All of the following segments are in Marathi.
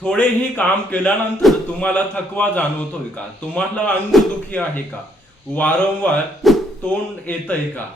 थोडेही काम केल्यानंतर तुम्हाला थकवा जाणवतोय का? तुम्हाला अंगदुखी आहे का? वारंवार तोंड येतंय का?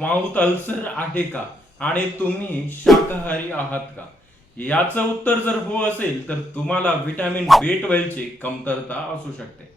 माउथ अल्सर आहे का? आणि तुम्ही शाकाहारी आहात का? याचं उत्तर जर हो असेल तर तुम्हाला व्हिटॅमिन बी ची कमतरता असू शकते.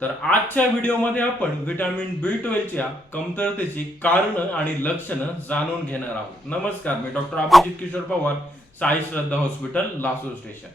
तर आजच्या व्हिडिओमध्ये आपण व्हिटॅमिन बी ट्वेल्वच्या कमतरतेची कारण आणि लक्षणं जाणून घेणार आहोत. नमस्कार मी doctor Abhijit Kishor Pawar Sai Shraddha hospital Lasur station.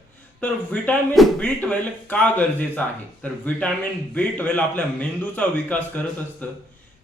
तर व्हिटॅमिन बी ट्वेल्व का गरजेचं आहे? तर व्हिटॅमिन बी ट्वेल्व आपल्या मेंदूचा विकास करत असतं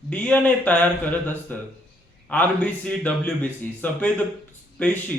डीएनए तयार करत असतं आरबीसी डब्ल्यूबीसी सफेद पेशी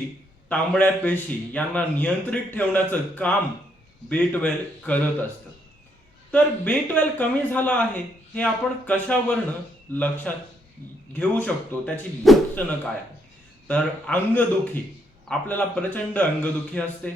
तांबड्या पेशी यांना नियंत्रित ठेवण्याचं काम बी ट्वेल्व करत असतं. तर बी ट्वेल्व कमी झाला आहे हे आपण कशावरनं लक्षात घेऊ शकतो? त्याची लक्षणं काय आहे तर अंगदुखी आपल्याला प्रचंड अंगदुखी असते.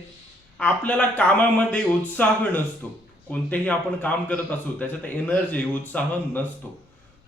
आपल्याला कामामध्ये उत्साह नसतो. कोणतेही आपण काम करत असू त्याच्यात एनर्जी उत्साह नसतो.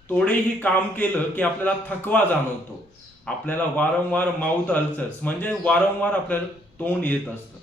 थोडेही काम केलं की आपल्याला थकवा जाणवतो. आपल्याला वारंवार माउथ अल्सर्स म्हणजे वारंवार आपल्याला तोंड येत असतं.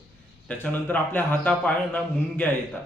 त्याच्यानंतर आपल्या हातापायांना मुंग्या येतात.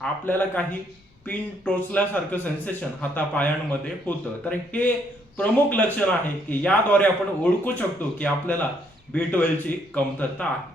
आपल्याला काही पिन टोचल्यासारखं सेन्सेशन हातापायांमध्ये होतं. तर हे प्रमुख लक्षण आहे की याद्वारे आपण ओळखू शकतो की आपल्याला बी ची कमतरता आहे.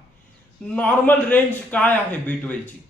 नॉर्मल रेंज काय आहे बी ची?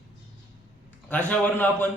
कशावरनं आपण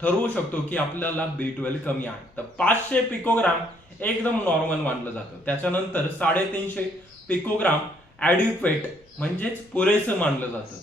ठरवू शकतो की आपल्याला बी ट्वेल्व कमी आहे? तर पाचशे पिकोग्राम एकदम नॉर्मल मानलं जातं. त्याच्यानंतर साडेतीनशे पिकोग्राम ॲड्युक्वेट म्हणजेच पुरेसं मानलं जातं.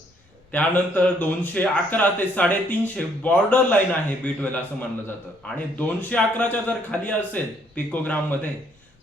त्यानंतर दोनशे अकरा ते साडेतीनशे बॉर्डर लाईन आहे बी ट्वेल्व असं मानलं जातं. आणि दोनशे अकराच्या जर खाली असेल पिकोग्राममध्ये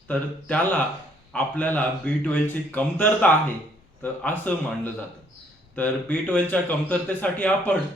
तर त्याला आपल्याला बी ची कमतरता आहे तर असं मानलं जातं. तर बी च्या कमतरतेसाठी आपण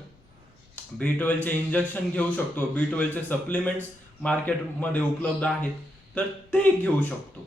बी चे इंजेक्शन घेऊ शकतो. बी चे सप्लिमेंट्स मार्केटमध्ये उपलब्ध आहेत. तर ते घेऊ शकतो.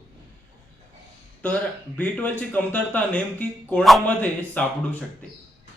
तर बी ची कमतरता नेमकी कोणामध्ये सापडू शकते?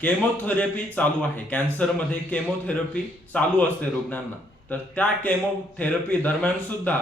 केमोथेरपी चालू आहे. कॅन्सरमध्ये केमोथेरपी चालू असते रुग्णांना. तर त्या केमोथेरपी दरम्यान सुद्धा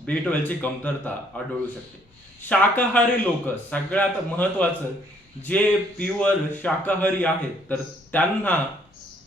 बी ची कमतरता आढळू शकते. शाकाहारी लोक सगळ्यात महत्वाचं जे प्युअर शाकाहारी आहेत तर त्यांना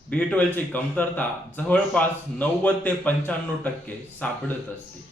बी ची कमतरता जवळपास नव्वद ते पंच्याण्णव टक्के सापडत असते.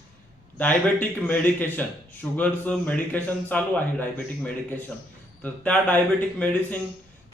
डायबेटिक मेडिकेशन शुगरचं मेडिकेशन चालू आहे डायबेटिक मेडिकेशन तर त्या डायबेटिक मेडिसिन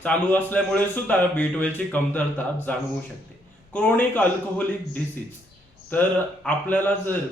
चालू असल्यामुळे सुद्धा बी ची कमतरता जाणवू शकते. क्रोनिक अल्कोहोलिक डिसीज तर आपल्याला जर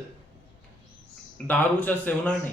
दारूच्या सेवनाने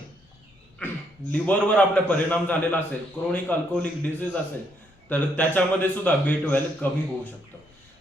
लिव्हरवर आपला परिणाम झालेला असेल क्रोनिक अल्कोहोलिक डिसीज असेल तर त्याच्यामध्ये सुद्धा बी ट्वेल्व कमी होऊ शकतं.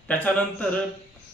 त्याच्यानंतर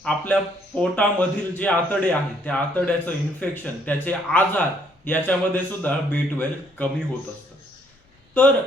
आपल्या पोटामधील जे आतडे आहेत त्या आतड्याचं इन्फेक्शन त्याचे आजार याच्यामध्ये सुद्धा बी ट्वेल्व कमी होत असतं. तर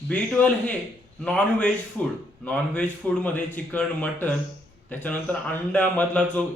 बी ट्वेल्व हे non veg food non veg फूडमध्ये चिकन मटन त्याच्यानंतर अंड्यामधला जो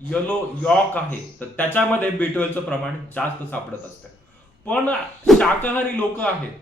येलो यॉक आहे तर त्याच्यामध्ये बी चं प्रमाण जास्त सापडत असतं. पण शाकाहारी लोक आहेत.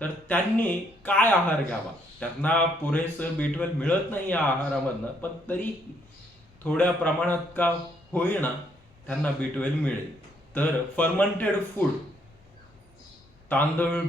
तर त्यांनी काय आहार घ्यावा? त्यांना पुरेसं बीटवेल मिळत नाही या आहारामधनं पण तरी थोड्या प्रमाणात का होईना त्यांना बी मिळेल. तर फर्मंटेड फूड तांदूळ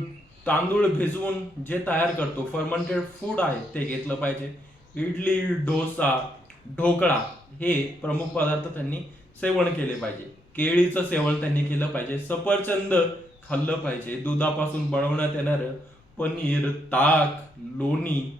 तांदूळ भिजवून जे तयार करतो फर्मंटेड फूड आहे ते घेतलं पाहिजे. इडली डोसा ढोकळा हे प्रमुख पदार्थ त्यांनी सेवन केले पाहिजे. केळीचं सेवन त्यांनी केलं पाहिजे. सफरचंद खाल्लं पाहिजे. दुधापासून बनवण्यात येणारं पनीर ताक लोणी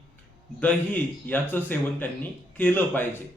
दही याचं सेवन त्यांनी केलं पाहिजे.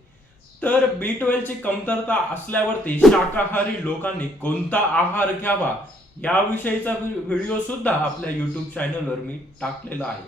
तर बी ची कमतरता असल्यावरती शाकाहारी लोकांनी कोणता आहार घ्यावा याविषयीचा व्हिडिओ सुद्धा आपल्या युट्यूब चॅनलवर मी टाकलेला आहे.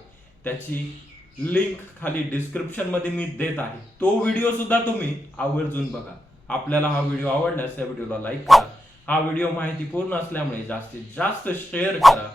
त्याची लिंक खाली डिस्क्रिप्शनमध्ये मी देत आहे. तो व्हिडिओ सुद्धा तुम्ही आवर्जून बघा. आपल्याला हा व्हिडिओ आवडल्यास या व्हिडिओला लाईक करा. हा व्हिडिओ माहितीपूर्ण असल्यामुळे जास्तीत जास्त शेअर करा.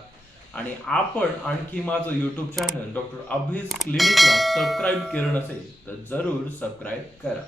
आणि आपण आणखी माझं यूट्यूब चॅनल डॉक्टर अभिज क्लिनिकला सबस्क्राईब केलं नसेल तर जरूर सबस्क्राईब करा.